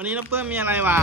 วันนี้น้องเปิ้ลมีอะไรวะ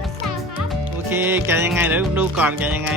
รสชาติครับโอเค แกะยังไงเดี๋ยวดูก่อนแกะยังไง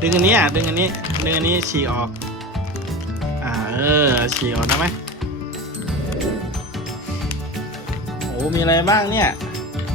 ดึงอันนี้อะดึงอันนี้ดึงอันนี้ฉีกออก อ่าเออฉีกออกได้ไหมโอ้มีอะไรบ้างเนี่ย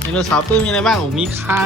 ไดโนเสาร์ปื้มมีอะไรบ้างโอ้มีไข่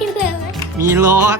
นี่เลยไหมมีรถ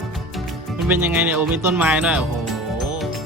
มันเป็นยังไงเนี่ยโอ้มีต้นไม้ด้วยโอ้โห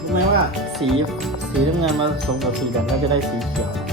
รู้ไหมว่าสีสีน้ำเงินมาผสมกับสีแดงก็จะได้สีเขียว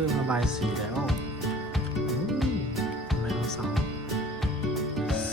ริ่มระบายสีแล้วอืมไดโนเสาร์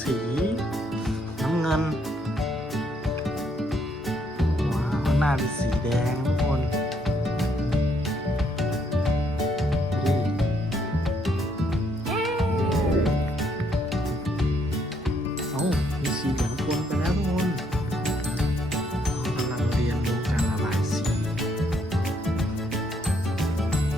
สีน้ำเงินว้าวข้างหน้าเป็นสีแดงทุกคน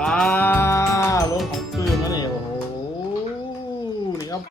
สี